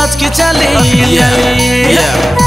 बस की चली yeah, yeah.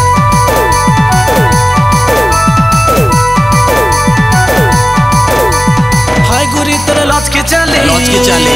लच के चले। लच के चले।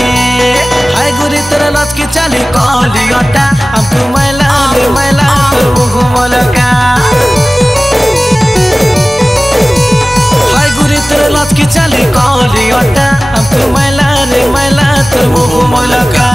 हाय गुरी तेरा लच के चले। काली अटा हमको मैला मैला ओहो मलका हाय गुरी तेरा लच के चले। काली अटा हमको मैला रे मैला तो ओहो मलका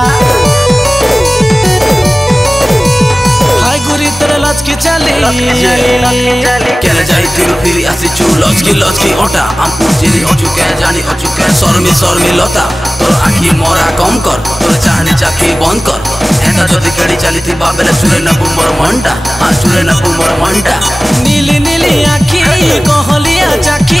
কেলে ଯାଇଥିଲୁ ଫିରି ଆସିଛୁ ଲଚକି ଲଚକି ଅଣ୍ଟା ଆମକୁ ଚିରି ଅଚୁକେ ଜାଣି ଅଚୁକେ ଶର୍ମି ଶର୍ମି ଲତା ତୋର ଆଖି ମରା କମ୍ କର ତୋର ଚାହାନି ଚାକି ବନ୍ଦ କର ହେନ୍ତା ଯଦି ଖେଳି ଚାଲିଥିବା ବେଲେ ସୁରେ ନେବୁ ମୋର ମନଟା ଆ ସୁରେ ନେବୁ ମୋର ମନଟା নীলি নীলি আখি কহলিয়া চাখি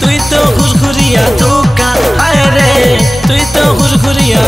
তুই তো ঘুরঘুরিয়া তুকা হায় রে তুই তো ঘুরঘুরিয়া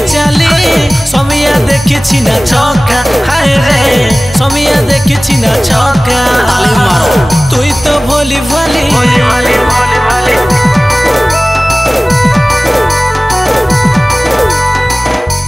চালি সমিয়া দেখেছি না ছকা হায় রে সমিয়া দেখেছি না ছকা তালি মারো। তুই তো ভলি ভলি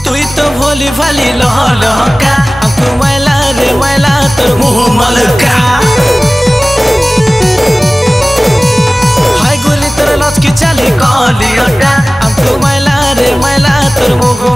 তুই তো ভলি ভালি লহ লহকা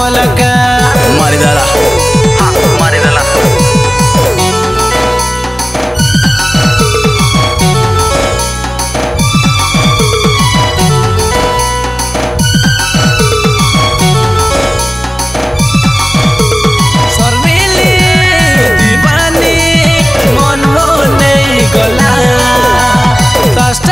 கமலக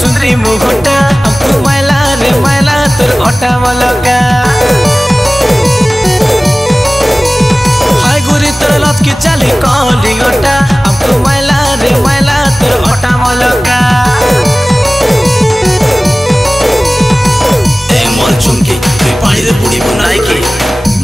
सुंदरी मुखटा हमको मैला रे मैला तुर ओटा मलगा हाय गुरी तोर लत के चली कहली ओटा अपु मैला रे मैला तुर ओटा मलगा ए मोर चुमकी तू पानी रे बुड़ी बनाई की?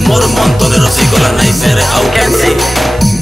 मोर मन तो ने रसी गला नहीं फेरे कैन सी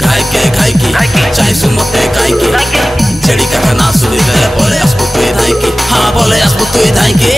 गाय के गाय की? चाहे सुमते गाय की? जेड़ी का ना सुनी रे पर ধাইকি হ্যাঁ বলে আসব তুই ধাইকি